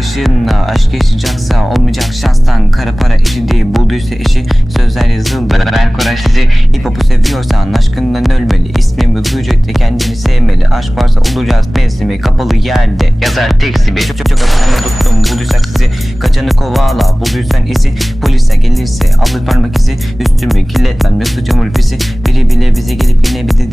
ışığınla Aşk yaşayacaksa olmayacak şanstan Kara para işi değil bulduysa işi Sözler yazıldı ben Koray sizi. Hip hop'u seviyorsan aşkından ölmeli İsmimi duyacak kendini sevmeli. Aşk varsa olacağız mevsimi kapalı yerde Yazar tekstimi Çok çok çok tuttum bulduysak sizi. Kaçanı kovala bulduysan izi. Polisler gelirse alır parmak izi. Üstümü kirletmem yoksa çamur pisi. Biri bile bize gelip yine bizi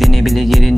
dinleyebilir yerine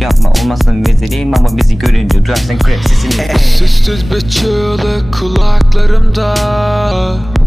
yapma Olmasın vezireyim ama bizi görünce Duyarsın crack sesini. Sessiz bir çığlık kulaklarımda.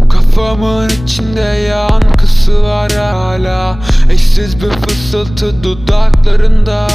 Kafamın içinde yankısı var hala. Eşsiz bir fısıltı dudaklarında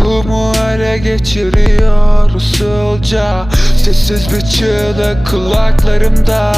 Ruhumu ele geçiriyor usulca Sessiz bir çığlık kulaklarımda.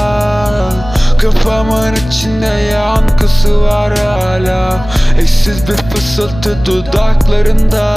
Kafamın içinde yankısı var hala. Eşsiz bir fısıltı dudaklarında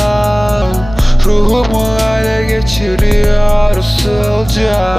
Ruhumu ele geçiriyor usulca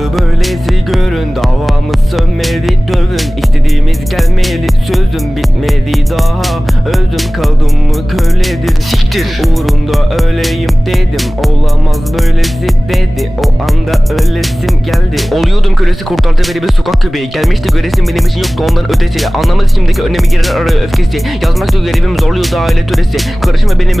böylesi görün. Davamız sönmedi dövün. İstediğimiz gelmedi sözüm bitmedi daha. Öldüm kaldım mı köledir. Siktir. Uğrunda öleyim dedim. Olamaz böylesi dedi. O anda ölesim geldi. Oluyordum kölesi kurtardı beni bir sokak köpeği. Gelmişti göresim benim için yoktu ondan ötesi. Anlamaz içimdeki önemi girer araya öfkesi. Yazmakta görevim zorluyordu aile töresi. Karışma benim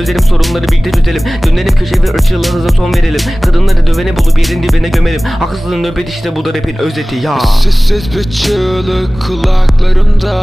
üzerim sorunları birlikte çözelim. Dönelim köşe ve ırkçılığa hıza son verelim. Kadınları dövene bulup yerin dibine gömelim. Haksızlığın nöbet işte bu da rapin özeti ya. Sessiz bir çığlık kulaklarımda.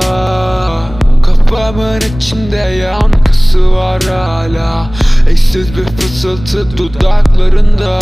Kafamın içinde yankısı var hala. Eşsiz bir fısıltı dudaklarında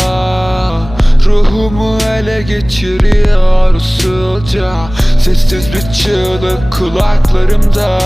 Ruhumu ele geçiriyor usulca Sessiz bir çığlık kulaklarımda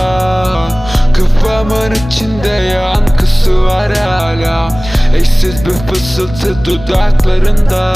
Kafamın içinde yankısı var hala Eşsiz bir fısıltı dudaklarında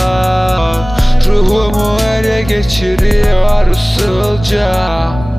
Ruhumu ele geçiriyor usulca